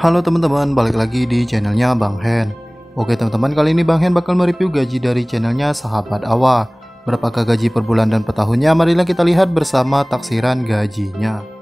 Halo teman-teman, balik lagi di channelnya Bang Hen. Oke teman-teman, kali ini Bang Hen bakal mereview gaji dari channelnya Sahabat Awa. Berapakah gaji per bulan dan per tahunnya? Marilah kita lihat bersama taksiran gajinya.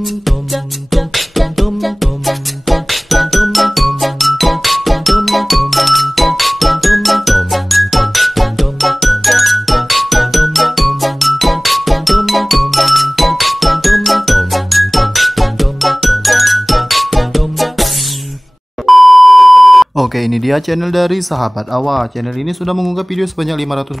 Oke ini dia channel dari Sahabat Awa. Channel ini sudah mengunggah video sebanyak 528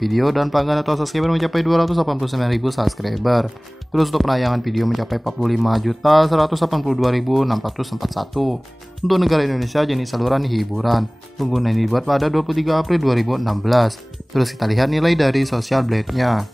video Dan pelanggan atau subscriber mencapai 289.000 subscriber. Terus untuk penayangan video mencapai 45.182.641 Untuk negara Indonesia jenis saluran hiburan. Pengguna ini dibuat pada 23 April 2016 Terus kita lihat nilai dari social blade-nya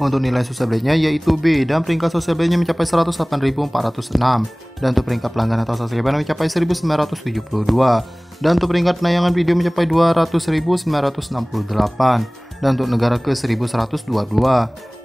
untuk nilai blade-nya yaitu B dan peringkat blade-nya mencapai 108.406 dan untuk peringkat pelanggan atau subscriber mencapai 1972 dan untuk peringkat penayangan video mencapai 200.968 dan untuk negara ke 1122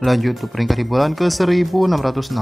lanjut untuk peringkat hiburan ke 1660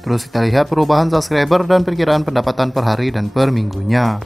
terus kita lihat perubahan subscriber dan perkiraan pendapatan per hari dan per minggunya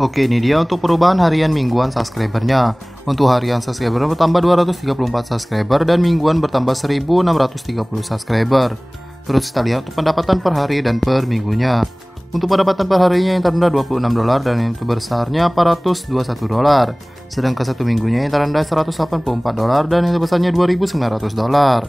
Oke ini dia untuk perubahan harian mingguan subscribernya. Untuk harian subscriber bertambah 234 subscriber dan mingguan bertambah 1630 subscriber. Terus kita lihat untuk pendapatan per hari dan per minggunya. Untuk pendapatan per harinya yang terendah 26 dolar dan yang terbesarnya 421 dolar. Sedangkan satu minggunya yang terendah 184 dolar dan yang terbesarnya 2900 dolar.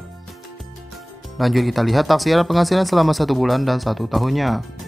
Lanjut kita lihat taksiran penghasilan selama satu bulan dan satu tahunnya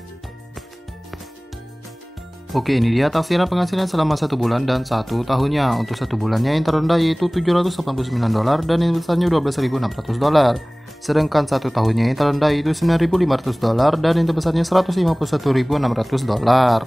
Oke ini dia taksiran penghasilan selama satu bulan dan satu tahunnya. Untuk satu bulannya yang terendah yaitu 789 dolar dan yang besarnya 12.600 dolar. Sedangkan satu tahunnya yang terendah yaitu 9.500 dolar dan yang terbesarnya 151.600 dolar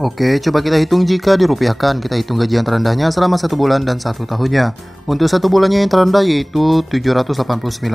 Oke, coba kita hitung jika dirupiahkan. Kita hitung gaji yang terendahnya selama satu bulan dan satu tahunnya. Untuk satu bulannya yang terendah yaitu 789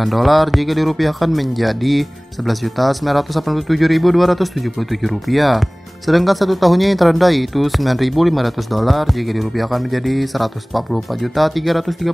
dolar jika dirupiahkan menjadi 11.987.277 rupiah. Sedangkan satu tahunnya yang terendah yaitu 9.500 dolar jika dirupiahkan menjadi 144.333.500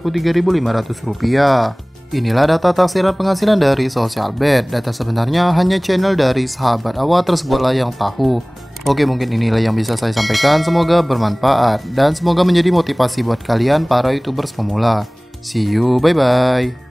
rupiah. Inilah data taksiran penghasilan dari Social Bed. Data sebenarnya hanya channel dari sahabat awal tersebutlah yang tahu. Oke mungkin inilah yang bisa saya sampaikan semoga bermanfaat dan semoga menjadi motivasi buat kalian para youtubers pemula. See you bye bye.